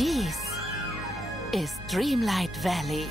Dies ist Dreamlight Valley.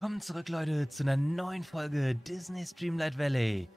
Willkommen zurück, Leute, zu einer neuen Folge Disney's Dreamlight Valley.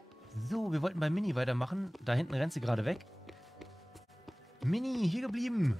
So, wir wollten bei Mini weitermachen. Da hinten rennt sie gerade weg. Mini, hier geblieben.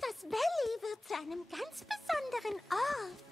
Das Valley wird zu einem ganz besonderen Ort.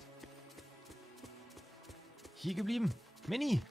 Hier geblieben. Mini,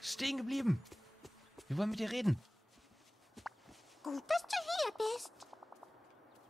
stehen geblieben. Wir wollen mit dir reden. Gut, dass du hier bist.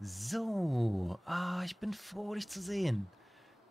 So, ah, ich bin froh, dich zu sehen.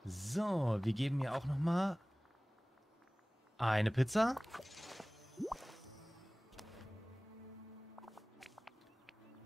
So, wir geben ihr auch noch mal eine Pizza.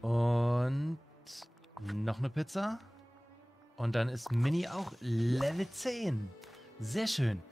Und noch eine Pizza. Und dann ist Mini auch Level 10. Sehr schön.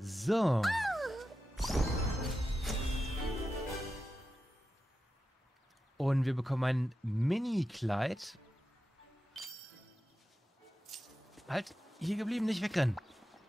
So. Und wir bekommen ein Mini-Kleid. Halt, hier geblieben, nicht wegrennen.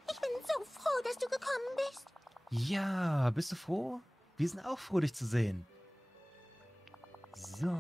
Ich bin so froh, dass du gekommen bist. Ja, bist du froh? Wir sind auch froh, dich zu sehen. So.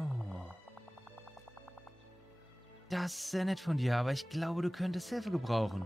Das ist sehr nett von dir, aber ich glaube, du könntest Hilfe gebrauchen.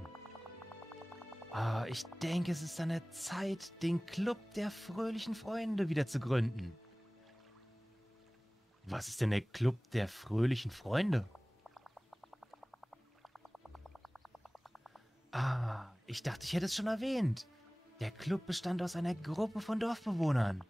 Ah, ich denke, es ist an der Zeit, den Club der fröhlichen Freunde wieder zu gründen. Was ist denn der Club der fröhlichen Freunde? Ah, ich dachte, ich hätte es schon erwähnt. Der Club bestand aus einer Gruppe von Dorfbewohnern.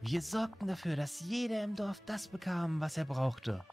Wir sorgten dafür, dass jeder im Dorf das bekam, was er brauchte.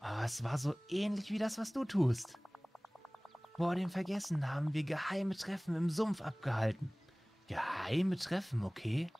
Ah, es war so ähnlich wie das, was du tust. Vor dem Vergessen haben wir geheime Treffen im Sumpf abgehalten. Geheime Treffen, okay?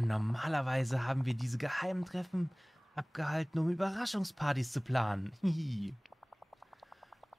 Normalerweise haben wir diese geheimen Treffen abgehalten, um Überraschungspartys zu planen. Hihi.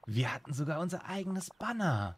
Wir hatten sogar unser eigenes Banner.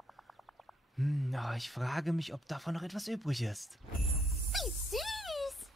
Hm, oh, ich frage mich, ob davon noch etwas übrig ist. Wie süß.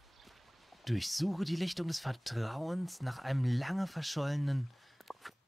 Durchsuche die Lichtung des Vertrauens nach einem lange verschollenen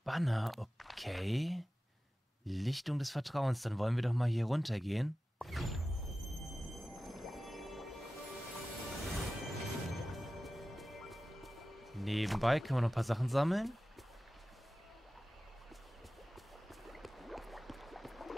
Banner. Okay. Lichtung des Vertrauens. Dann wollen wir doch mal hier runtergehen. Nebenbei können wir noch ein paar Sachen sammeln.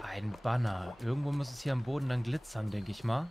Ein Banner. Irgendwo muss es hier am Boden dann glitzern, denke ich mal.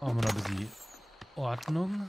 Machen wir noch ein bisschen Ordnung.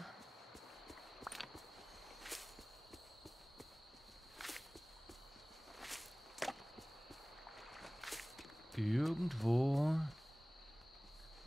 Irgendwo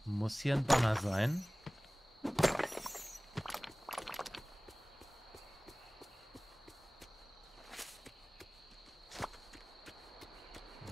muss hier ein Banner sein.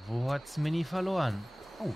Wo hat's Mini verloren? Oh,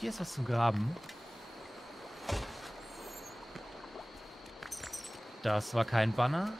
hier ist was zum Graben. Das war kein Banner.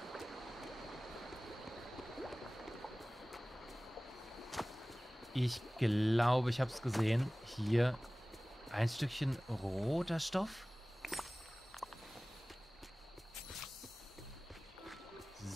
Ich glaube, ich habe es gesehen. Hier ein Stückchen roter Stoff.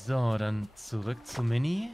So, dann zurück zu Mini.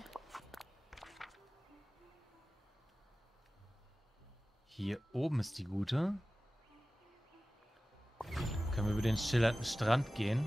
Hier oben ist die gute. Können wir über den schillernden Strand gehen.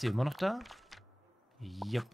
Sie immer noch da? Jupp.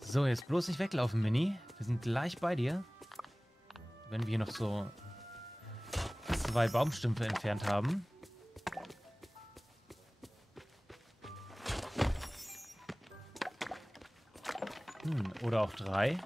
So, jetzt bloß nicht weglaufen, Mini. Wir sind gleich bei dir. Wenn wir noch so zwei Baumstümpfe entfernt haben. Hm, oder auch drei.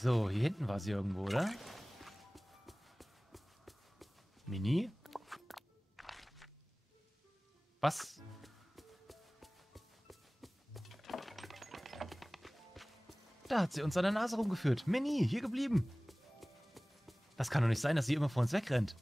So, hier hinten war sie irgendwo, oder? Mini? Was? Da hat sie uns an der Nase rumgeführt. Mini, hier geblieben. Das kann doch nicht sein, dass sie immer vor uns wegrennt.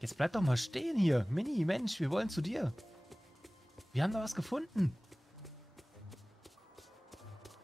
Jetzt bleib doch mal stehen hier. Mini, Mensch, wir wollen zu dir. Wir haben da was gefunden.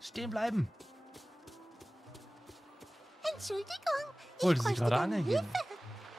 Stehen bleiben. Entschuldigung. Ich Wollte sie gerade. Hilfe.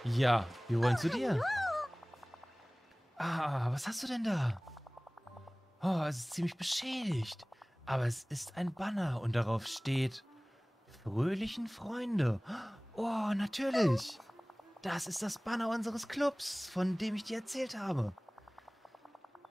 Ja, wir wollen zu dir. Hallo. Ah, was hast du denn da? Oh, es ist ziemlich beschädigt. Aber es ist ein Banner und darauf steht Fröhlichen Freunde. Oh, natürlich. Das ist das Banner unseres Clubs, von dem ich dir erzählt habe.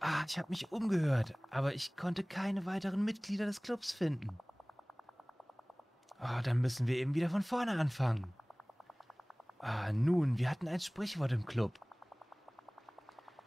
Ah, ich habe mich umgehört, aber ich konnte keine weiteren Mitglieder des Clubs finden. Ah, dann müssen wir eben wieder von vorne anfangen. Ah, nun, wir hatten ein Sprichwort im Club.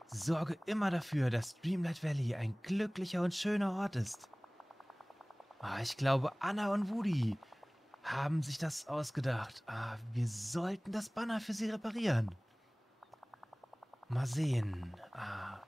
Sorge immer dafür, dass Dreamlight Valley ein glücklicher und schöner Ort ist. Ah, ich glaube, Anna und Woody haben sich das ausgedacht. Ah, wir sollten das Banner für sie reparieren. Mal sehen. Ah,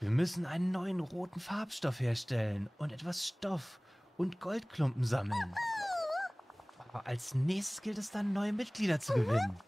wir müssen einen neuen roten Farbstoff herstellen und etwas Stoff und Goldklumpen sammeln. Aber als nächstes gilt es dann, neue Mitglieder zu gewinnen.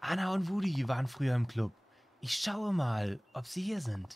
Anna und Woody waren früher im Club. Ich schaue mal, ob sie hier sind.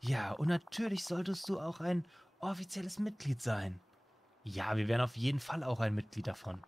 Ja, und natürlich solltest du auch ein offizielles Mitglied sein. Ja, wir wären auf jeden Fall auch ein Mitglied davon.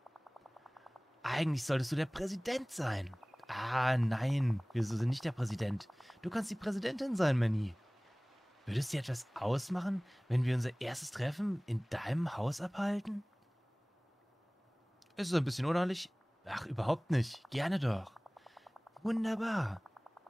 Eigentlich solltest du der Präsident sein. Ah, nein, wir sind nicht der Präsident. Du kannst die Präsidentin sein, Manny. Würde es dir etwas ausmachen, wenn wir unser erstes Treffen in deinem Haus abhalten? Ist es ein bisschen unordentlich? Ach, überhaupt nicht. Gerne doch. Wunderbar.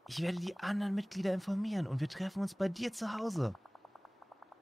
Ich werde die anderen Mitglieder informieren und wir treffen uns bei dir zu Hause.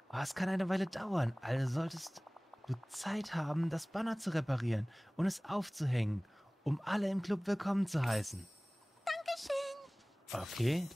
Aber es kann eine Weile dauern, also solltest du Zeit haben, das Banner zu reparieren und es aufzuhängen, um alle im Club willkommen zu heißen. Dankeschön. Okay.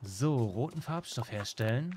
So, roten Farbstoff herstellen.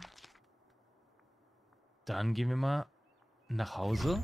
Dann gehen wir mal nach Hause.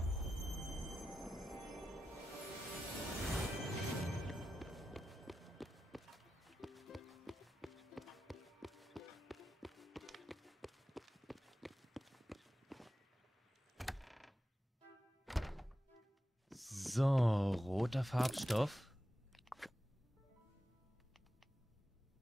So, roter Farbstoff.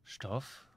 Stoff.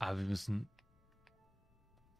Aber wir müssen...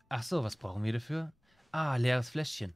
Ach so, was brauchen wir dafür? Ah, leeres Fläschchen.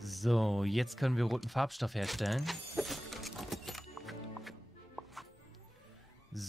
So, jetzt können wir roten Farbstoff herstellen.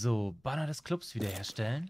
So, Banner des Clubs wiederherstellen.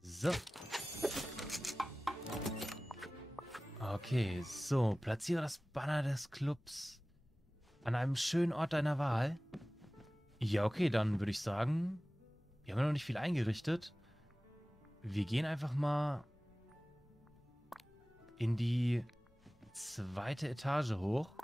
So. Okay, so, platziere das Banner des Clubs an einem schönen Ort deiner Wahl. Ja, okay, dann würde ich sagen, wir haben ja noch nicht viel eingerichtet. Wir gehen einfach mal in die zweite Etage hoch.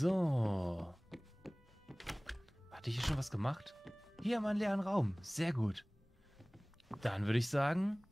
So. Hatte ich hier schon was gemacht? Hier haben wir einen leeren Raum. Sehr gut. Dann würde ich sagen,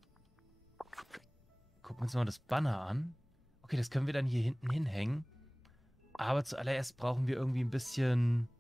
gucken wir uns mal das Banner an. Okay, das können wir dann hier hinten hinhängen. Aber zuallererst brauchen wir irgendwie ein bisschen...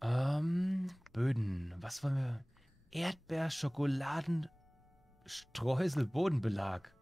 Ähm, Böden. Was wollen wir? Erdbeer, Schokoladen, Streusel, Bodenbelag.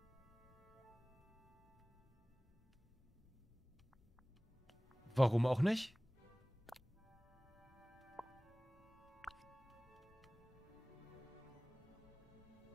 Warum auch nicht?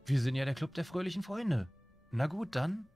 Wir sind ja der Club der fröhlichen Freunde. Na gut, dann.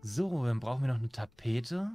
So, dann brauchen wir noch eine Tapete.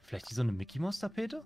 Vielleicht so eine Mickey Mouse Tapete?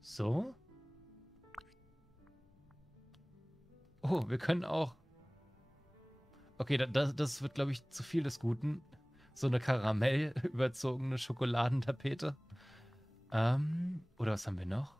So. Oh, wir können auch... Okay, da- das, das wird, glaube ich, zu viel des Guten. So eine Karamell überzogene Schokoladentapete. Ähm, oder was haben wir noch?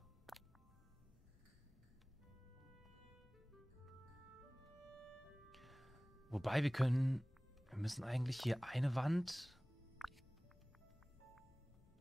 Wobei wir können... Wir müssen eigentlich hier eine Wand...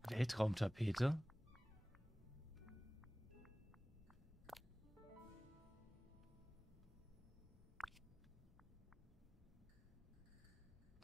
Weltraumtapete.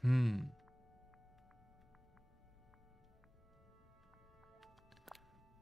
Hm.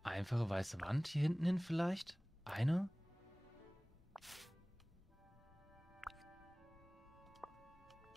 einfache weiße Wand hier hinten hin vielleicht? Eine?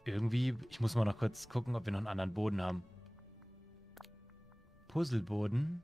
Irgendwie, ich muss mal noch kurz gucken, ob wir noch einen anderen Boden haben. Puzzleboden.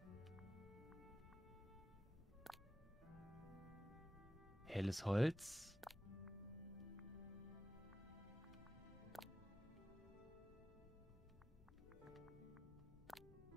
Helles Holz.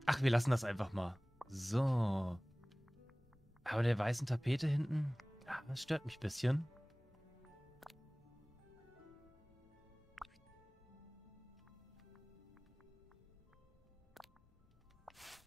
Ach, wir lassen das einfach mal. So. Aber der weißen Tapete hinten, das stört mich ein bisschen.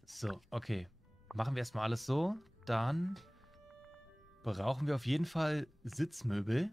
So, okay. Machen wir erstmal alles so. Dann brauchen wir auf jeden Fall Sitzmöbel.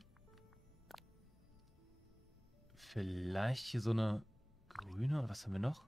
Vielleicht hier so eine grüne, was haben wir noch?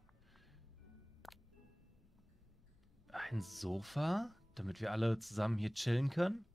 Ein Sofa, damit wir alle zusammen hier chillen können.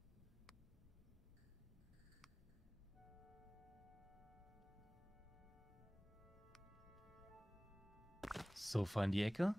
Sofa in die Ecke.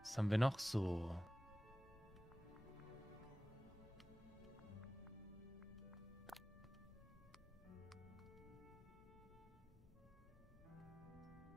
Was haben wir noch so?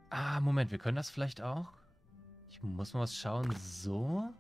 Ah, Moment, wir können das vielleicht auch. Ich muss mal was schauen. So.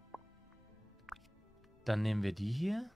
Dann nehmen wir die hier.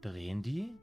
Drehen die.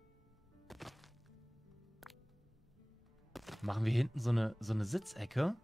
Machen wir hinten so eine, so eine Sitzecke.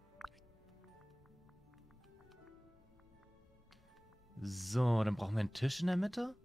So, dann brauchen wir einen Tisch in der Mitte.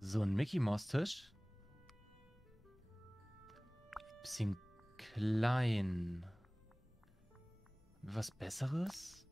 So ein Mickey Mouse Tisch. Bisschen klein. Was Besseres?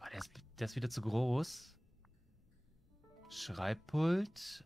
Oh, der, ist, der ist wieder zu groß. Schreibpult.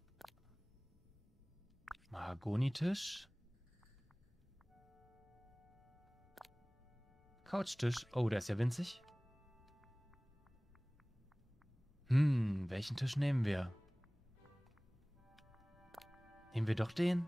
Mahagonitisch. Couchtisch. Oh, der ist ja winzig. Hm, welchen Tisch nehmen wir? Nehmen wir doch den?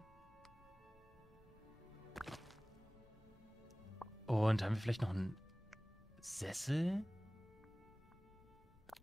Und haben wir vielleicht noch einen Sessel?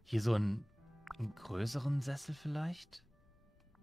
Hier so einen, einen größeren Sessel vielleicht?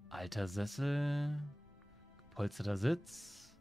Alter Sessel. Gepolsterter Sitz.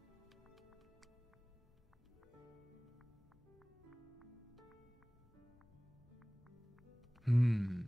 Hm.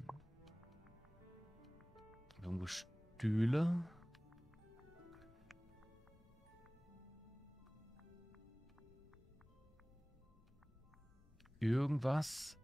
Irgendwo Stühle. Irgendwas.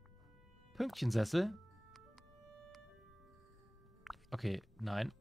Pünktchensessel. Okay, nein.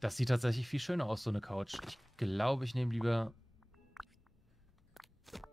Das sieht tatsächlich viel schöner aus, so eine Couch. Ich glaube, ich nehme lieber...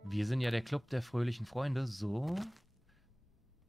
Wir sind ja der Club der fröhlichen Freunde. So.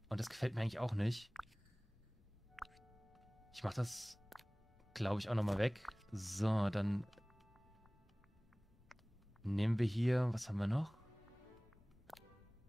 Und das gefällt mir eigentlich auch nicht. Ich mache das, glaube ich, auch nochmal weg. So, dann nehmen wir hier... Was haben wir noch?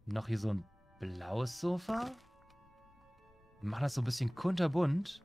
Noch hier so ein blaues Sofa. Machen das so ein bisschen kunterbunt.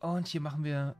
Und hier machen wir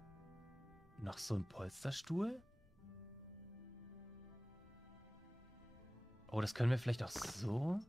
noch so einen Polsterstuhl. Oh, das können wir vielleicht auch so.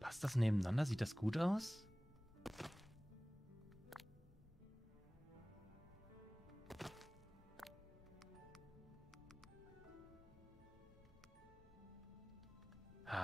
Passt das nebeneinander? Sieht das gut aus?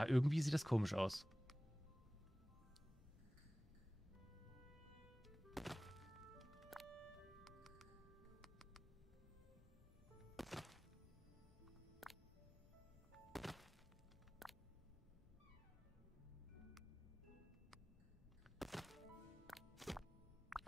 Irgendwie sieht das komisch aus.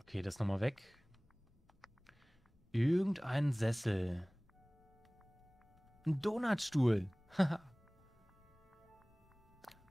Okay, das nochmal weg. Irgendein Sessel. Ein Donutstuhl.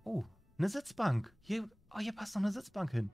Oh, eine Sitzbank. Hier, oh, hier passt noch eine Sitzbank hin.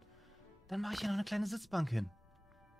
Dann mache ich hier noch eine kleine Sitzbank hin.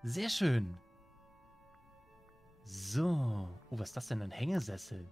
Sehr schön. So. Oh, was ist das denn? Ein Hängesessel.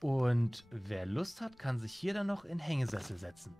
Und wer Lust hat, kann sich hier dann noch in Hängesessel setzen.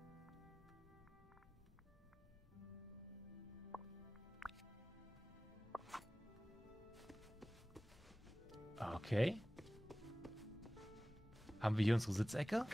Okay. Haben wir hier unsere Sitzecke?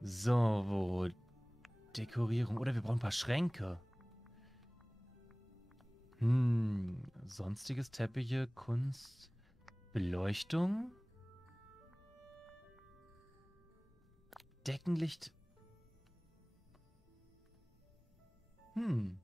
So, wo? Dekorierung. Oder wir brauchen ein paar Schränke. Hm, sonstiges Teppiche, Kunst, Beleuchtung. Deckenlicht. Hm.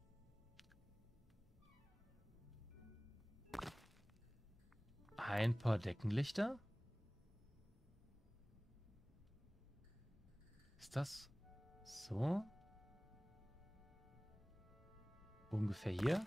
Ein paar Deckenlichter. Ist das so? Ungefähr hier.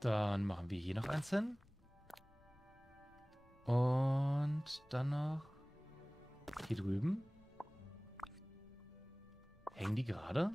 Dann machen wir hier noch eins hin. Und dann noch hier drüben. Hängen die gerade?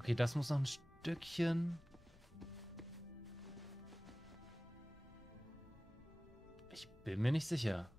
Okay, das muss noch ein Stückchen. Ich bin mir nicht sicher.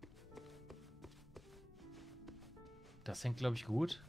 Das hängt, glaube ich, gut.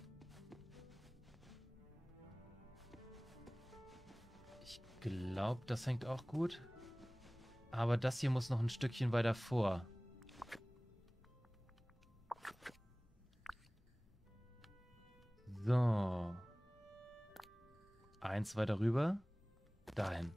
Ich glaube, das hängt auch gut. Aber das hier muss noch ein Stückchen weiter vor. So. Eins weiter rüber. Dahin.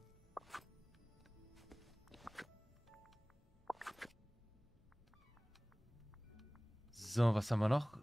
So, was haben wir noch?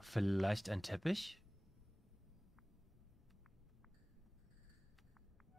Vielleicht ein Teppich?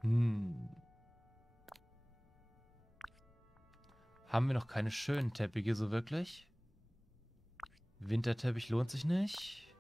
Hm. Haben wir noch keine schönen Teppiche so wirklich? Winterteppich lohnt sich nicht.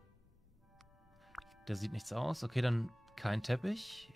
Der sieht nichts aus. Okay, dann kein Teppich.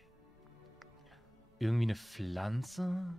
Irgendwie eine Pflanze.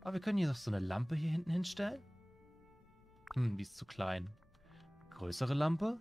Aber wir können hier noch so eine Lampe hier hinten hinstellen. Hm, die ist zu klein. Größere Lampe?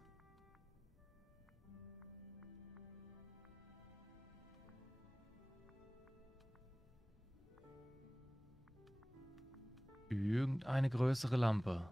Irgendeine größere Lampe.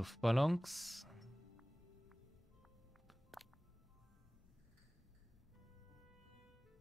Luftballons.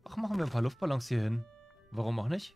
Ach, machen wir ein paar Luftballons hier hin. Warum auch nicht?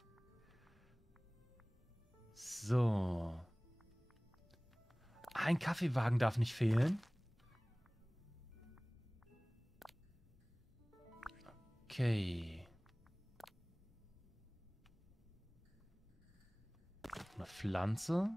So. Ein Kaffeewagen darf nicht fehlen. Okay. Eine Pflanze.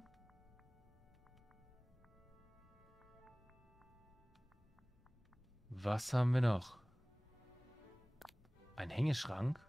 Was haben wir noch? Ein Hängeschrank?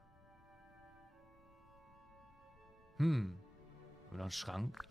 Hm. Oder ein Schrank?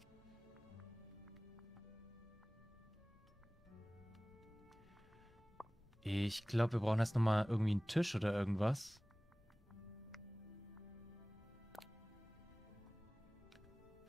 Ich glaube, wir brauchen erst nochmal irgendwie einen Tisch oder irgendwas.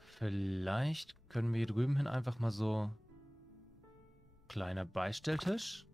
Vielleicht können wir hier drüben hin einfach mal so... Kleiner Beistelltisch.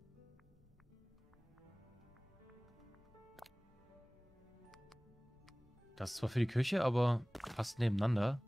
Das ist zwar für die Küche, aber fast nebeneinander.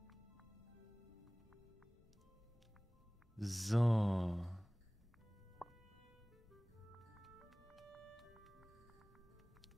So.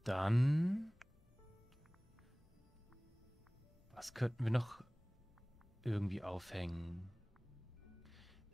Dann... Was könnten wir noch irgendwie aufhängen?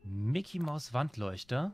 Mickey Maus Wandleuchter.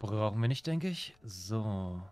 Brauchen wir nicht, denke ich. So.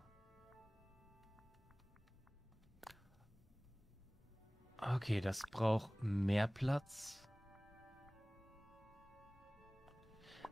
Okay, das braucht mehr Platz.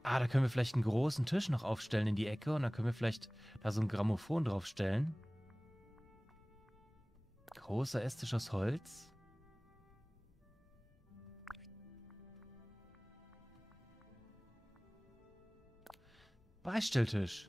Ah, da können wir vielleicht einen großen Tisch noch aufstellen in die Ecke und dann können wir vielleicht da so ein Grammophon draufstellen. Großer Esstisch aus Holz. Beistelltisch.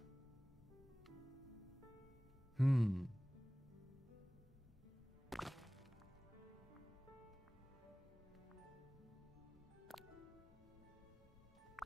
Hm.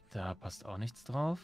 Da passt auch nichts drauf.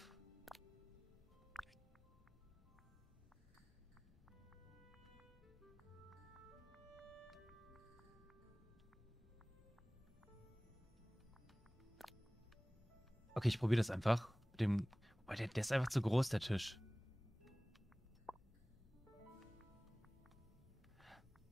Okay, ich probiere das einfach. Mit dem Boah, der, der ist einfach zu groß, der Tisch.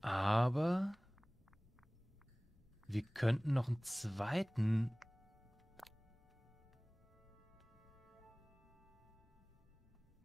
Aber wir könnten noch einen zweiten.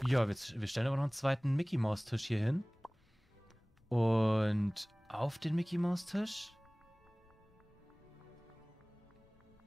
Ja, wir, wir stellen aber noch einen zweiten Mickey Maus Tisch hier hin. Und auf den Mickey Maus Tisch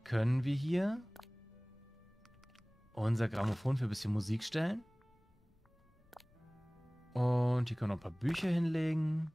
können wir hier unser Grammophon für ein bisschen Musik stellen. Und hier können wir noch ein paar Bücher hinlegen.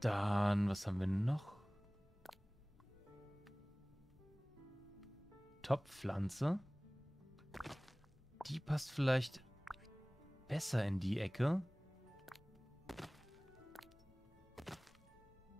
Dann, was haben wir noch? Topfpflanze. Die passt vielleicht besser in die Ecke.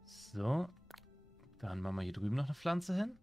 So. Dann machen wir hier drüben noch eine Pflanze hin.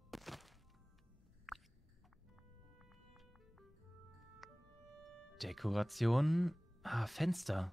Dekoration. Ah, Fenster.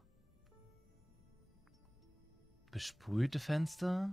Besprühte Fenster.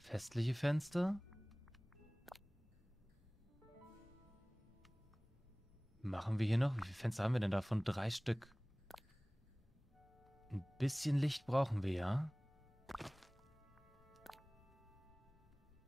Festliche Fenster. Machen wir hier noch? Wie viele Fenster haben wir denn davon? Drei Stück. Ein bisschen Licht brauchen wir ja.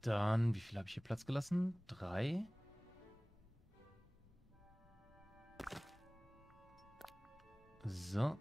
Dann, wie viel habe ich hier Platz gelassen? Drei. So.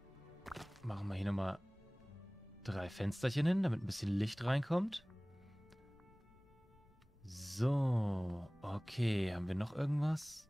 Machen wir hier nochmal drei Fensterchen hin, damit ein bisschen Licht reinkommt. So. Okay, haben wir noch irgendwas?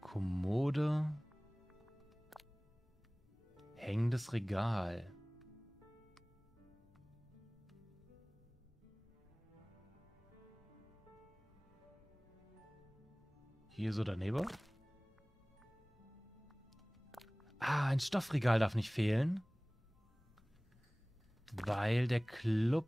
Kommode. Hängendes Regal. Hier so daneben. Ah, ein Stoffregal darf nicht fehlen. Weil der Club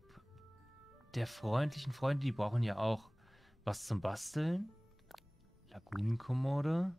der freundlichen Freunde, die brauchen ja auch was zum Basteln. Lagunenkommode.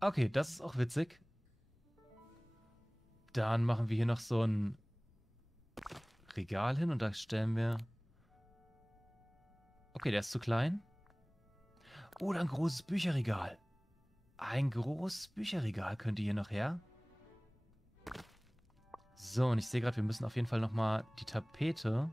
Okay, das ist auch witzig. Dann machen wir hier noch so ein Regal hin und da stellen wir Okay, der ist zu klein. Oder ein großes Bücherregal. Ein großes Bücherregal könnte hier noch her. So, und ich sehe gerade, wir müssen auf jeden Fall nochmal die Tapete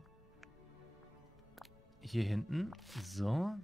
hier hinten. So.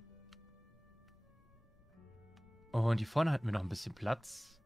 Und hier vorne hatten wir noch ein bisschen Platz.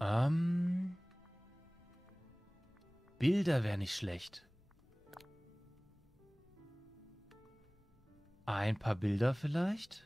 Ähm. Bilder wäre nicht schlecht. Ein paar Bilder vielleicht?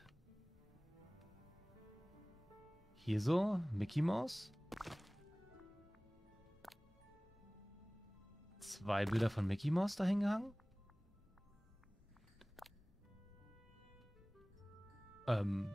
Hier so, Mickey Mouse. Zwei Bilder von Mickey Mouse da hingehangen. Ähm.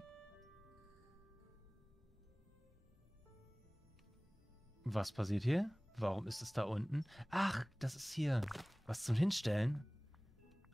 Was passiert hier? Warum ist es da unten? Ach, das ist hier. Was zum Hinstellen?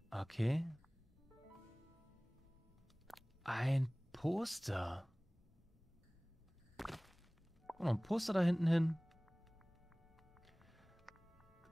Okay. Ein Poster. Und noch ein Poster da hinten hin.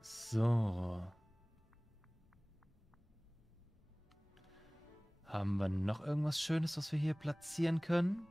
So. Haben wir noch irgendwas Schönes, was wir hier platzieren können?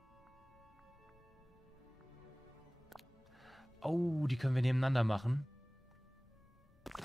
Oh, die können wir nebeneinander machen.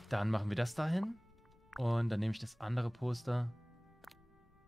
Dann machen wir das dahin. Und dann nehme ich das andere Poster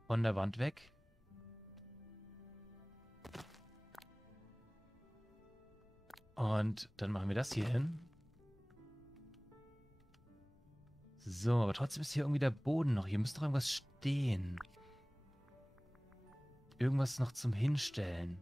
von der Wand weg. Und dann machen wir das hier hin. So, aber trotzdem ist hier irgendwie der Boden noch. Hier müsste doch irgendwas stehen. Irgendwas noch zum Hinstellen.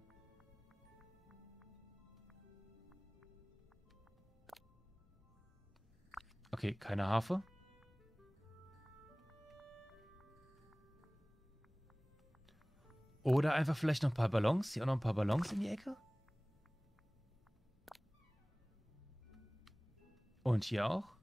Okay, keine Harfe. Oder einfach vielleicht noch ein paar Ballons. Hier auch noch ein paar Ballons in die Ecke. Und hier auch.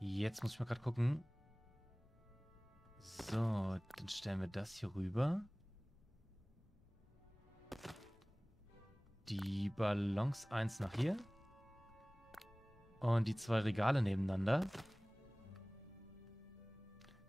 Jetzt muss ich mal gerade gucken, So, dann stellen wir das hier rüber. Die Ballons eins nach hier. Und die zwei Regale nebeneinander.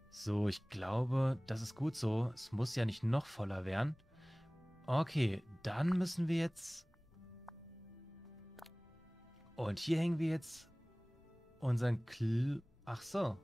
So, ich glaube, das ist gut so. Es muss ja nicht noch voller werden. Okay, dann müssen wir jetzt... Und hier hängen wir jetzt unseren Kl... Ach so.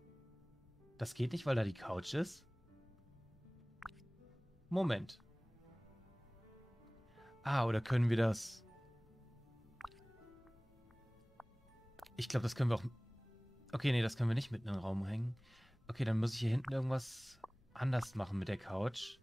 Das geht nicht, weil da die Couch ist? Moment. Ah, oder können wir das... Ich glaube, das können wir auch... Okay, nee, das können wir nicht mitten im Raum hängen. Okay, dann muss ich hier hinten irgendwas anders machen mit der Couch.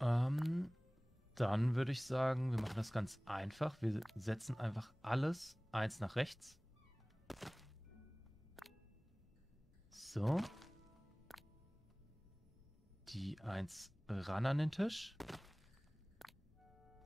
Ähm, dann würde ich sagen, wir machen das ganz einfach. Wir setzen einfach alles eins nach rechts. So. Die eins ran an den Tisch.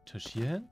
Tisch hier hin.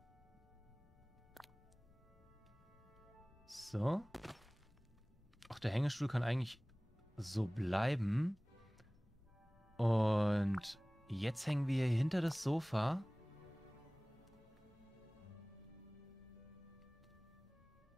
So. Ach, der Hängestuhl kann eigentlich so bleiben. Jetzt hängen wir hinter das Sofa.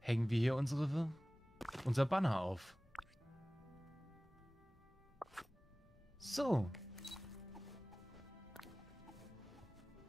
Hängen wir hier unsere, unser Banner auf. So.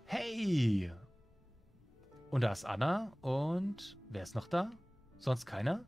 Hey! Und da ist Anna. Und wer ist noch da? Sonst keiner?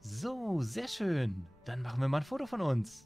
So, sehr schön. Dann machen wir mal ein Foto von uns.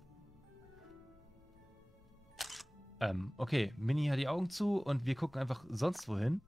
Ähm, okay. Mini hat die Augen zu und wir gucken einfach sonst wohin.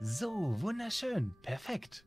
So, wunderschön. Perfekt.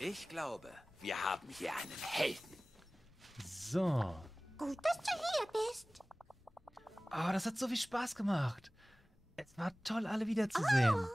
Ich glaube, wir haben hier einen Helden. So. Gut, dass du hier bist. Oh, das hat so viel Spaß gemacht. Es war toll, alle wiederzusehen.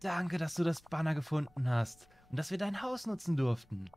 Danke, dass du das Banner gefunden hast und dass wir dein Haus nutzen durften.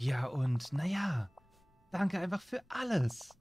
Ja, und naja, danke einfach für alles.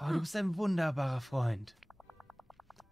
Oh, du bist ein wunderbarer Freund.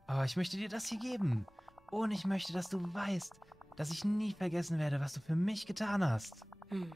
Oh, ich möchte dir das hier geben. Und ich möchte, dass du weißt, dass ich nie vergessen werde, was du für mich getan hast. Hm.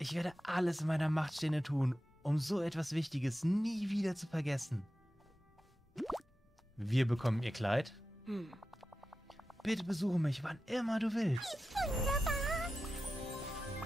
Ich werde alles in meiner Macht Stehende tun, um so etwas Wichtiges nie wieder zu vergessen. Wir bekommen ihr Kleid. Hm. Bitte besuche mich, wann immer du willst. Wunderbar.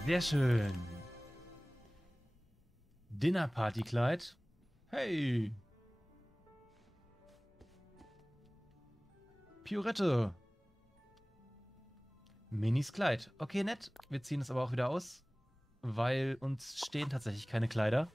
Sehr schön. Dinnerpartykleid. Hey. Piorette. Minis Kleid. Okay, nett. Wir ziehen es aber auch wieder aus, weil uns stehen tatsächlich keine Kleider.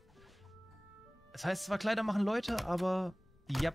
Das heißt zwar, Kleider machen Leute, aber ja,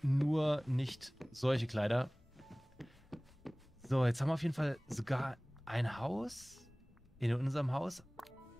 nur nicht solche Kleider. So, jetzt haben wir auf jeden Fall sogar ein Haus, in unserem Haus,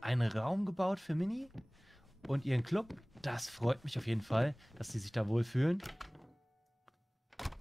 einen Raum gebaut für Mini und ihren Club. Das freut mich auf jeden Fall, dass sie sich da wohlfühlen.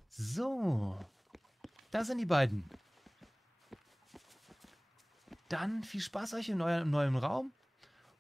So, da sind die beiden. Dann viel Spaß euch in eurem neuen Raum.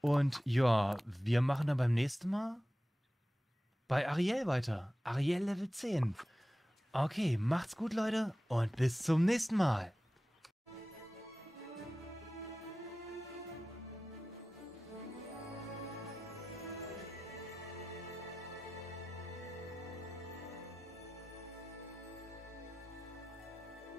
Und ja, wir machen dann beim nächsten Mal bei Ariel weiter. Ariel Level 10. Okay, macht's gut, Leute, und bis zum nächsten Mal.